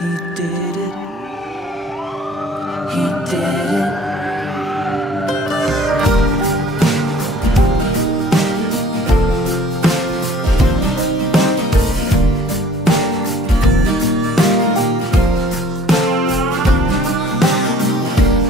He did it. He did it.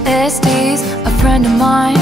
Este's a friend of mine.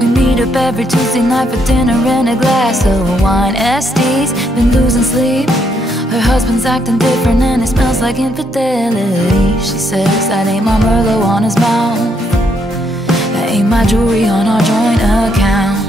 We meet up every Tuesday night for dinner and a glass of wine. Este's been losing sleep. Her husband's acting different and it smells like infidelity. She says that ain't my Merlot on his mouth. That ain't my jewelry on our joint account.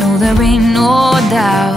No, there ain't no doubt.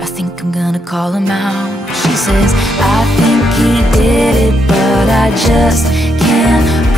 I think I'm gonna call him out. She says, I think he did it, but I just can't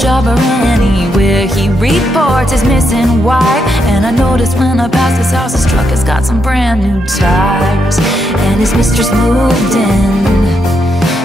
job or anywhere. He reports his missing wife, and I notice when I pass his house, his truck has got some brand new tires, and his mistress moved in.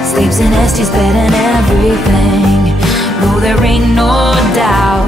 Sleeps in Este's bed and everything. No, there ain't no doubt.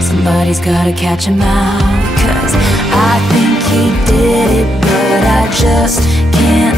Somebody's gotta catch him out. Cause I think he did it, but I just can't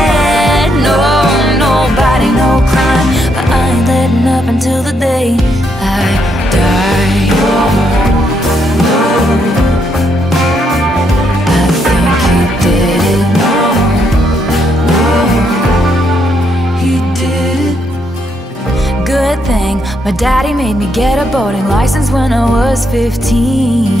my daddy made me get a boating license when I was 15.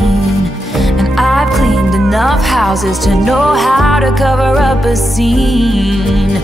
And I've cleaned enough houses to know how to cover up a scene.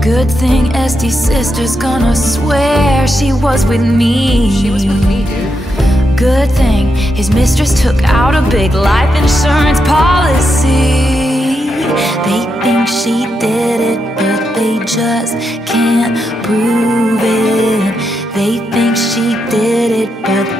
Good thing Este's sister's gonna swear she was with me. She was with me, dude. Good thing his mistress took out a big life insurance policy.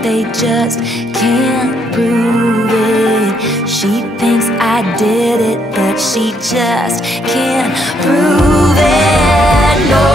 They just can't prove it. She thinks I did it, but she just can't prove it. No,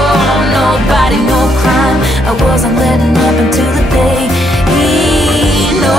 nobody, no crime. I wasn't letting up until the day. He, no,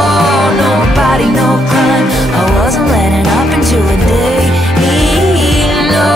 nobody, no crime. I wasn't letting up until the day. He, no,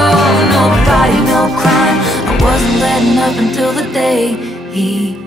nobody, no crime. I wasn't letting up until the day he